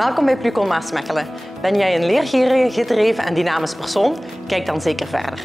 Welkom bij Plucon Maasmechelen. Ben jij een leergierige, gedreven en dynamisch persoon? Kijk dan zeker verder.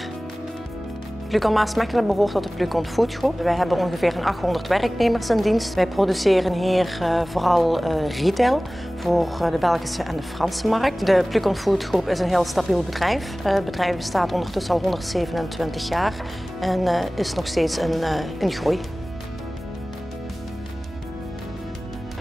Plucon Maasmechelen behoort tot de Plucon Food Group. Wij hebben ongeveer een 800 werknemers in dienst. Wij produceren hier uh, vooral uh, retail voor uh, de Belgische en de Franse markt. De Plucon Food Group is een heel stabiel bedrijf. het bedrijf bestaat ondertussen al 127 jaar en is nog steeds in, in groei.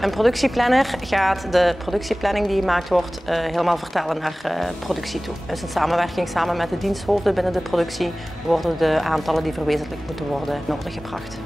Een productieplanner gaat de productieplanning die gemaakt wordt uh, helemaal vertalen naar uh, productie toe. Dus in samenwerking samen met de diensthoofden binnen de productie worden de aantallen die verwezenlijkt moeten worden in orde gebracht.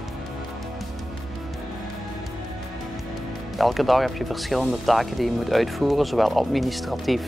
Elke dag heb je verschillende taken die je moet uitvoeren, zowel administratief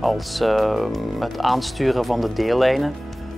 als uh, het aansturen van de deellijnen.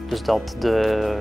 Dus dat de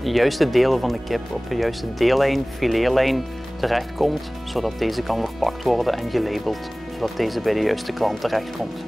juiste delen van de kip op de juiste deellijn, fileerlijn terechtkomt, zodat deze kan verpakt worden en gelabeld, zodat deze bij de juiste klant terechtkomt.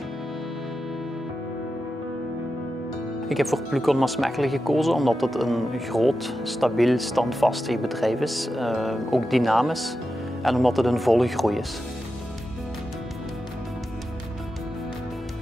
Ik heb voor Plucon Maasmechelen gekozen omdat het een groot, stabiel, standvastig bedrijf is, uh, ook dynamisch en omdat het een volle groei is.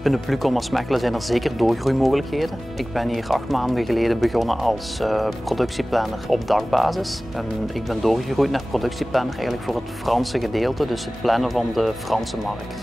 Binnen Plucom Maasmechelen zijn er zeker doorgroeimogelijkheden. Ik ben hier acht maanden geleden begonnen als uh, productieplanner op dagbasis. En ik ben doorgegroeid naar productieplanner eigenlijk voor het Franse gedeelte, dus het plannen van de Franse markt.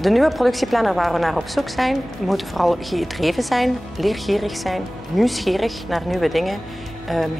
De nieuwe productieplanner waar we naar op zoek zijn, moet vooral gedreven zijn, leergierig zijn, nieuwsgierig naar nieuwe dingen,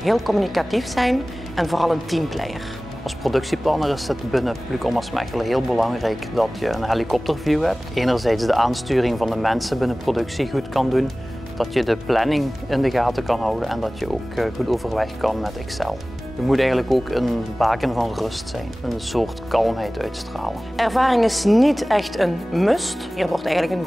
heel communicatief zijn en vooral een teamplayer. Als productieplanner is het binnen Plucom Mechelen heel belangrijk dat je een helikopterview hebt. Enerzijds de aansturing van de mensen binnen productie goed kan doen, dat je de planning in de gaten kan houden en dat je ook eh, goed overweg kan met Excel. Je moet eigenlijk ook een baken van rust zijn, een soort kalmheid uitstralen. Ervaring is niet echt een must. Hier wordt eigenlijk een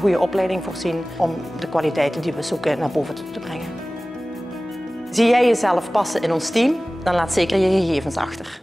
goede opleiding voorzien om de kwaliteiten die we zoeken naar boven te brengen. Zie jij jezelf passen in ons team? Dan laat zeker je gegevens achter.